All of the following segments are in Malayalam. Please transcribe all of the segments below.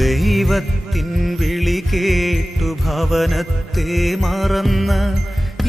ദൈവത്തിൻ വിളി കേട്ടു ഭവനത്തെ മറന്ന്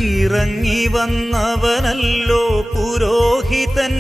ഇറങ്ങി വന്നവനല്ലോ പുരോഹിതൻ.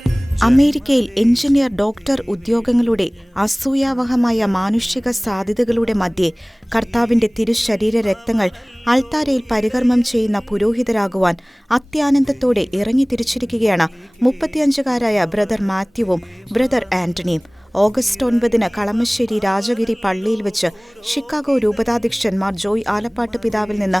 അമേരിക്കയിൽ എഞ്ചിനീയർ ഡോക്ടർ ഉദ്യോഗങ്ങളുടെ അസൂയാവഹമായ മാനുഷിക സാധ്യതകളുടെ മധ്യേ കർത്താവിന്റെ തിരുശരീര രക്തങ്ങൾ അൾത്താരയിൽ പരികർമ്മം ചെയ്യുന്ന പുരോഹിതരാകുവാൻ അത്യാനന്ദത്തോടെ ഇറങ്ങി തിരിച്ചിരിക്കുകയാണ് മുപ്പത്തിയഞ്ചുകാരായ ബ്രദർ മാത്യുവും ബ്രദർ ആന്റണിയും. ഓഗസ്റ്റ് ഒൻപതിന് കളമശ്ശേരി രാജഗിരി പള്ളിയിൽ വെച്ച് ഷിക്കാഗോ രൂപതാധ്യക്ഷന്മാർ ജോയ് ആലപ്പാട്ട് പിതാവിൽ നിന്ന്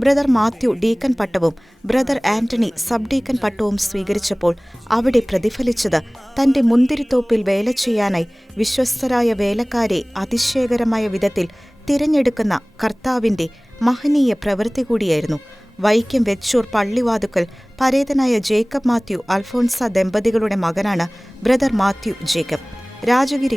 ബ്രദർ മാത്യു ഡീക്കൻ പട്ടവും ബ്രദർ ആന്റണി സബ് ഡീക്കൻ പട്ടവും സ്വീകരിച്ചപ്പോൾ അവിടെ പ്രതിഫലിച്ചത് തന്റെ മുന്തിരിത്തോപ്പിൽ വേല ചെയ്യാനായി വിശ്വസ്തരായ വേലക്കാരെ അതിശയകരമായ വിധത്തിൽ തിരഞ്ഞെടുക്കുന്ന കർത്താവിന്റെ മഹനീയ പ്രവൃത്തി കൂടിയായിരുന്നു. വൈക്കം വെച്ചൂർ പള്ളിവാതുക്കൽ പരേതനായ ജേക്കബ് മാത്യു അൽഫോൺസ ദമ്പതികളുടെ മകനാണ് ബ്രദർ മാത്യു ജേക്കബ്. രാജഗിരി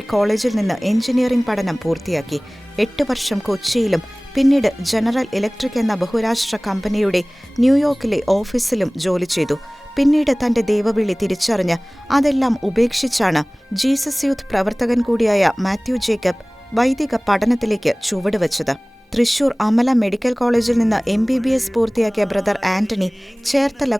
കോളേജിൽ നിന്ന് എഞ്ചിനീയറിംഗ് പഠനം പൂർത്തിയാക്കി. എട്ട് വർഷം കൊച്ചിയിലും പിന്നീട് ജനറൽ ഇലക്ട്രിക് എന്ന ബഹുരാഷ്ട്ര കമ്പനിയുടെ ന്യൂയോർക്കിലെ ഓഫീസിലും ജോലി ചെയ്തു. പിന്നീട് തന്റെ ദൈവവിളി തിരിച്ചറിഞ്ഞ് അതെല്ലാം ഉപേക്ഷിച്ചാണ് ജീസസ് യൂത്ത് പ്രവർത്തകൻ കൂടിയായ മാത്യു ജേക്കബ് വൈദിക പഠനത്തിലേക്ക് ചുവടുവച്ചത്. തൃശൂർ അമല മെഡിക്കൽ കോളേജിൽ നിന്ന് എം ബി ബി എസ് പൂർത്തിയാക്കിയ ബ്രദർ ആന്റണി ചേർത്തല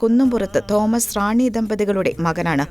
കുന്നുംപുറത്ത് തോമസ് റാണി ദമ്പതികളുടെ മകനാണ്.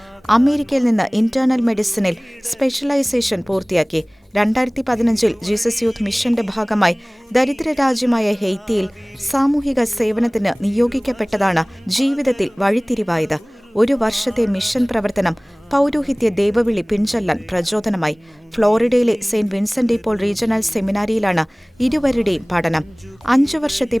അമേരിക്കയിൽ നിന്ന് ഇന്റേണൽ മെഡിസിനിൽ സ്പെഷ്യലൈസേഷൻ പൂർത്തിയാക്കി. രണ്ടായിരത്തി പതിനഞ്ചിൽ ജീസസ് യൂത്ത് മിഷന്റെ ഭാഗമായി ദരിദ്ര രാജ്യമായ ഹെയ്ത്തിയിൽ സാമൂഹിക സേവനത്തിന് നിയോഗിക്കപ്പെട്ടതാണ് ജീവിതത്തിൽ വഴിത്തിരിവായത്. ഒരു വർഷത്തെ മിഷൻ പ്രവർത്തനം പൗരോഹിത്യ ദൈവവിളി പിൻചൊല്ലാൻ പ്രചോദനമായി. ഫ്ലോറിഡയിലെ സെയിന്റ് വിൻസെന്റ് ഇപ്പോൾ റീജിയണൽ സെമിനാരിയിലാണ് ഇരുവരുടെയും പഠനം. അഞ്ചു വർഷത്തെ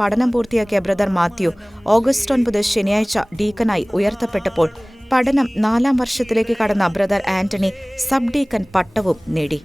പഠനം പൂർത്തിയാക്കിയ ബ്രദർ മാത്യു ഓഗസ്റ്റ് ഒൻപത് ശനിയാഴ്ച ഡീക്കനായി ഉയർത്തപ്പെട്ടപ്പോൾ പഠനം നാലാം വർഷത്തിലേക്ക് കടന്ന ബ്രദർ ആന്റണി സബ് ഡീക്കൻ പട്ടവും നേടി.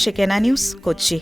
ഷിക്കന ന്യൂസ് കൊച്ചി.